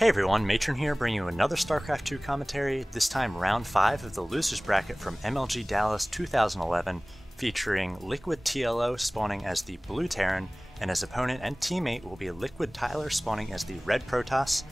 Hey everyone, Matron here bringing you another StarCraft 2 commentary, this time round 5 of the losers bracket from MLG Dallas 2011, featuring Liquid TLO spawning as the Blue Terran, and his opponent and teammate will be Liquid Tyler spawning as the Red Protoss.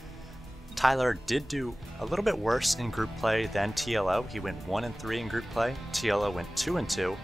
Tyler did do a little bit worse in group play than TLO, he went 1 and 3 in group play, TLO went 2 and 2,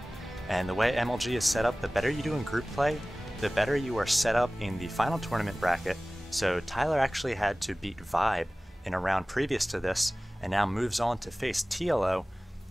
and the way MLG is set up, the better you do in group play, the better you are set up in the final tournament bracket, so Tyler actually had to beat Vibe in a round previous to this, and now moves on to face TLO.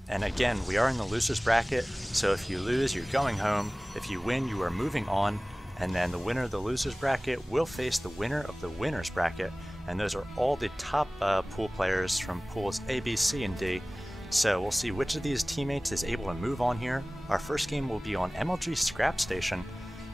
And again, we are in the losers bracket, so if you lose, you're going home. If you win, you are moving on. And then the winner of the losers bracket will face the winner of the winners bracket. And those are all the top uh, pool players from pools A, B, C, and D. So we'll see which of these teammates is able to move on here. Our first game will be on MLG Scrap Station,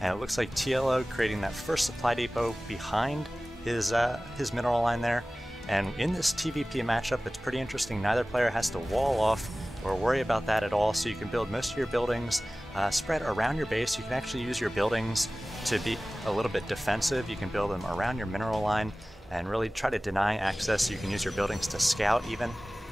and it looks like TLO creating that first supply depot behind his, uh, his mineral line there. And in this TVP matchup, it's pretty interesting. Neither player has to wall off or worry about that at all, so you can build most of your buildings uh, spread around your base. You can actually use your buildings to be a little bit defensive. You can build them around your mineral line and really try to deny access. You can use your buildings to scout even,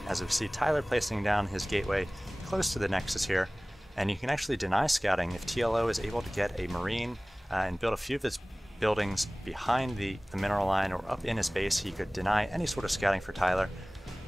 as we see Tyler placing down his gateway close to the Nexus here. And you can actually deny scouting if TLO is able to get a Marine uh, and build a few of its buildings behind the, the mineral line or up in his base, he could deny any sort of scouting for Tyler.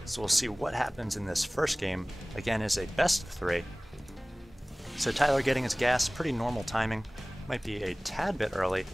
So we'll see what happens in this first game. Again, is a best of three. So Tyler getting his gas, pretty normal timing. Might be a tad bit early.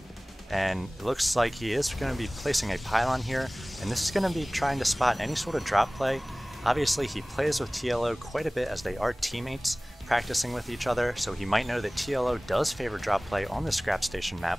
And it looks like he is going to be placing a pylon here. And this is going to be trying to spot any sort of drop play. Obviously, he plays with TLO quite a bit as they are teammates practicing with each other, so he might know that TLO does favor drop play on the scrap station map.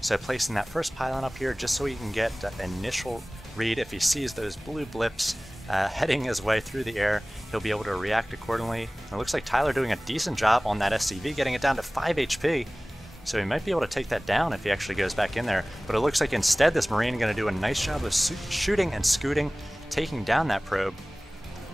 So placing that first pylon up here just so he can get the initial read if he sees those blue blips uh, heading his way through the air, he'll be able to react accordingly. It looks like Tyler doing a decent job on that SCV, getting it down to 5 HP. So he might be able to take that down if he actually goes back in there. But it looks like instead this Marine going to do a nice job of shooting and scooting, taking down that probe.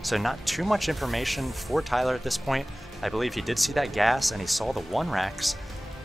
So not too much information for Tyler at this point. I believe he did see that gas and he saw the one racks.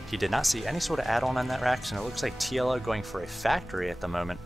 He did not see any sort of add-on on that Rax, and it looks like TLO going for a factory at the moment.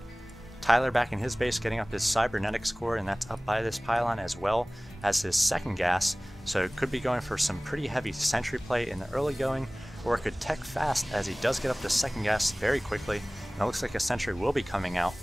Tyler back in his base getting up his cybernetics core, and that's up by this pylon as well as his second gas, so it could be going for some pretty heavy sentry play in the early going, or it could tech fast as he does get up to second gas very quickly, and it looks like a sentry will be coming out.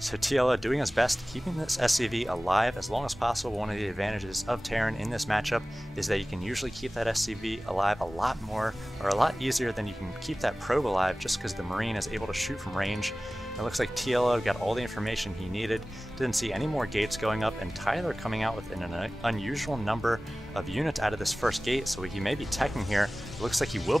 So TLO doing his best, keeping this SCV alive as long as possible. One of the advantages of Terran in this matchup is that you can usually keep that SCV alive a lot more, or a lot easier than you can keep that probe alive just because the Marine is able to shoot from range. It looks like TLO got all the information he needed, didn't see any more gates going up, and Tyler coming out with an unusual number of units out of this first gate, so he may be teching here. It looks like he will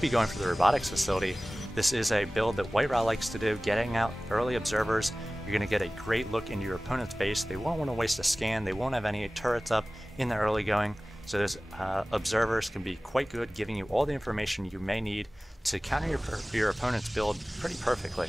be going for the robotics facility. This is a build that WhiteRa likes to do, getting out early observers, you're going to get a great look into your opponent's base. They won't want to waste a scan. They won't have any turrets up in the early going. So those uh, observers can be quite good, giving you all the information you may need to counter your, your opponent's build pretty perfectly.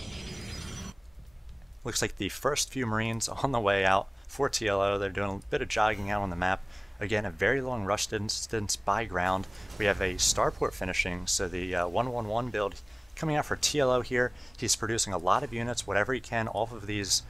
Looks like the first few Marines on the way out for TLO. They're doing a bit of jogging out on the map. Again, a very long rush distance by ground. We have a starport finishing, so the uh, 111 build coming out for TLO here. He's producing a lot of units, whatever he can, off of these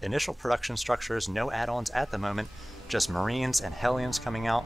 initial production structures. No add-ons at the moment, just Marines and Hellions coming out.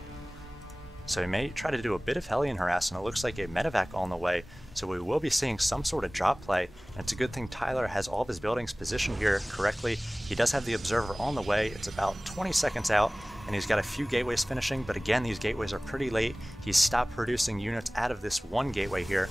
So he may try to do a bit of Hellion harassment. It looks like a medevac on the way, so we will be seeing some sort of drop play. And it's a good thing Tyler has all of his buildings positioned here correctly. He does have the observer on the way. It's about 20 seconds out, and he's got a few gateways finishing, but again, these gateways are pretty late. He's stopped producing units out of this one gateway here,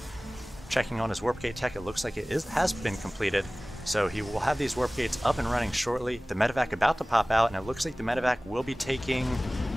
Checking on his warp gate tech, it looks like it is, has been completed. So he will have these warp gates up and running shortly. The medevac about to pop out, and it looks like the medevac will be taking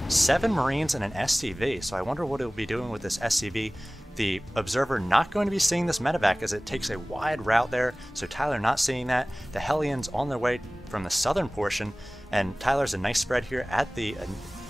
seven Marines and an SCV. So I wonder what it'll be doing with this SCV. The observer not going to be seeing this medevac as it takes a wide route there. So Tyler not seeing that. The Hellions on their way from the southern portion, and Tyler's a nice spread here at the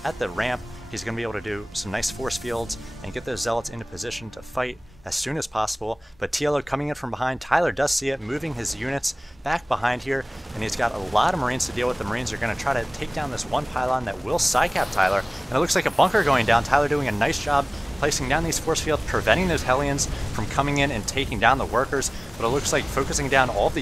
at the ramp He's going to be able to do some nice force fields and get those Zealots into position to fight as soon as possible. But TLO coming in from behind, Tyler does see it, moving his units back behind here, and he's got a lot of Marines to deal with. The Marines are going to try to take down this one pylon that will psycap Tyler, and it looks like a bunker going down. Tyler doing a nice job placing down these force fields, preventing those Hellions from coming in and taking down the workers, but it looks like focusing down all the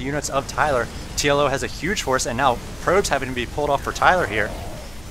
units of Tyler TLO has a huge force, and now probes having to be pulled off for Tyler here.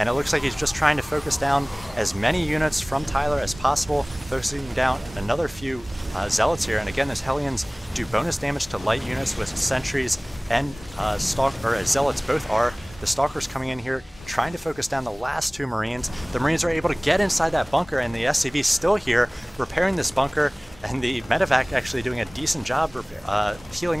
And it looks like he's just trying to focus down as many units from Tyler as possible, focusing down another few uh, Zealots here. And again, those Hellions do bonus damage to light units with Sentries and uh, Stalk or uh, Zealots both are. The Stalkers coming in here trying to focus down the last two Marines. The Marines are able to get inside that bunker and the SCV still here repairing this bunker and the medevac actually doing a decent job uh, healing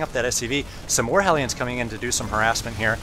up that SCV. Some more Hellions coming in to do some harassment here.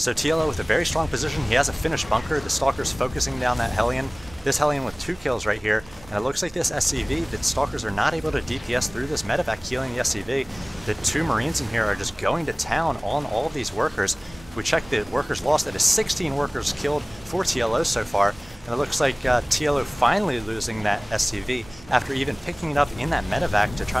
So TLO with a very strong position. He has a finished bunker. The Stalker's focusing down that Hellion. This Hellion with two kills right here. And it looks like this SCV, the Stalkers are not able to DPS through this medevac healing the SCV. The two Marines in here are just going to town on all of these workers. We check the workers lost, That is 16 workers killed for TLO so far. And it looks like uh, TLO finally losing that SCV after even picking it up in that medevac to try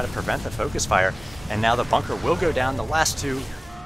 to prevent the focus fire. And now the bunker will go down. The last two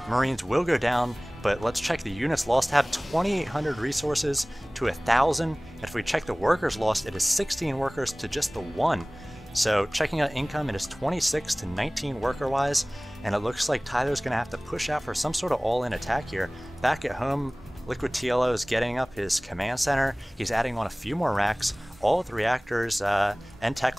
Marines will go down but let's check the units lost. Have 2800 resources to 1000 and if we check the workers lost it is 16 workers to just the one. So checking out income it is 26 to 19 worker wise and it looks like Tyler's gonna have to push out for some sort of all-in attack here. Back at home Liquid TLO is getting up his command center. He's adding on a few more racks. All the reactors uh, and tech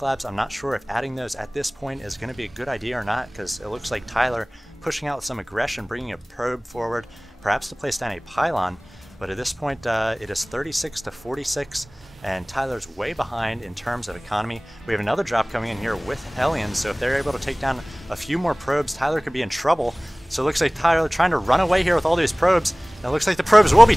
labs, I'm not sure if adding those at this point is going to be a good idea or not because it looks like Tyler pushing out some aggression, bringing a probe forward, perhaps to place down a pylon. But at this point, uh, it is 36 to 46, and Tyler's way behind in terms of economy. We have another drop coming in here with Hellions, so if they're able to take down a few more probes, Tyler could be in trouble. So it looks like Tyler trying to run away here with all these probes. And it looks like the probes will be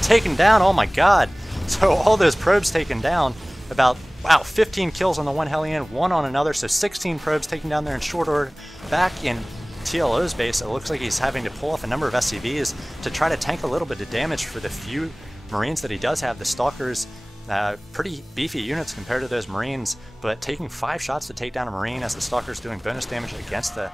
taken down. Oh my god. So all those probes taken down. About, wow, 15 kills on the one Hellion, one on another. So 16 probes taken down there in short order. Back in TLO's base, it looks like he's having to pull off a number of SCVs to try to tank a little bit of damage for the few Marines that he does have. The Stalkers, uh, pretty beefy units compared to those Marines, but taking five shots to take down a Marine as the Stalker's doing bonus damage against the,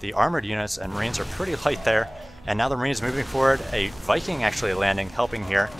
the armored units, and Marines are pretty light there. And now the Marines moving forward, a Viking actually landing, helping here,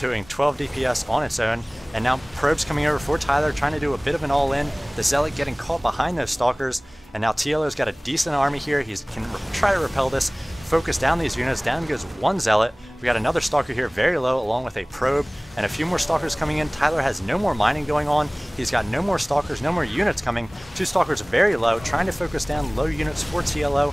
doing 12 DPS on its own. And now probes coming over for Tyler, trying to do a bit of an all-in. The Zealot getting caught behind those Stalkers, and now TLO's got a decent army here. He can try to repel this, focus down these units. Down goes one Zealot. We got another Stalker here very low, along with a probe, and a few more Stalkers coming in. Tyler has no more mining going on. He's got no more Stalkers, no more units coming. Two Stalkers very low, trying to focus down low units for TLO.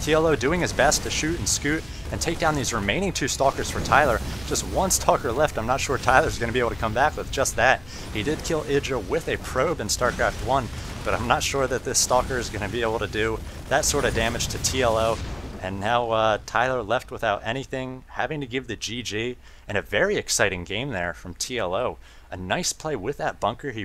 TLO doing his best to shoot and scoot and take down these remaining two Stalkers for Tyler. Just one Stalker left. I'm not sure Tyler's going to be able to come back with just that. He did kill Idra with a probe in StarCraft 1, but I'm not sure that this Stalker is going to be able to do that sort of damage to TLO. And now uh, Tyler left without anything, having to give the GG, and a very exciting game there from TLO. A nice play with that bunker. He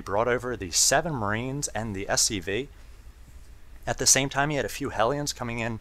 brought over the seven Marines and the SCV. At the same time, he had a few Hellions coming in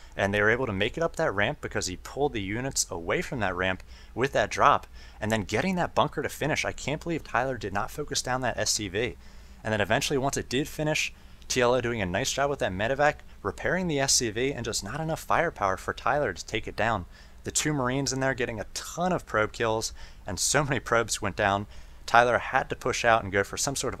and they were able to make it up that ramp because he pulled the units away from that ramp with that drop. And then getting that bunker to finish i can't believe tyler did not focus down that scv and then eventually once it did finish tlo doing a nice job with that medevac repairing the scv and just not enough firepower for tyler to take it down. The two marines in there getting a ton of probe kills and so many probes went down Tyler had to push out and go for some sort of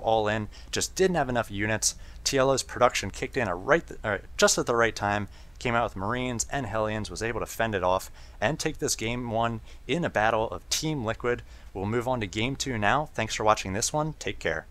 all-in, just didn't have enough units. TLO's production kicked in right, uh, just at the right time, came out with Marines and Hellions, was able to fend it off and take this game one in a battle of Team Liquid. We'll move on to game two now. Thanks for watching this one. Take care.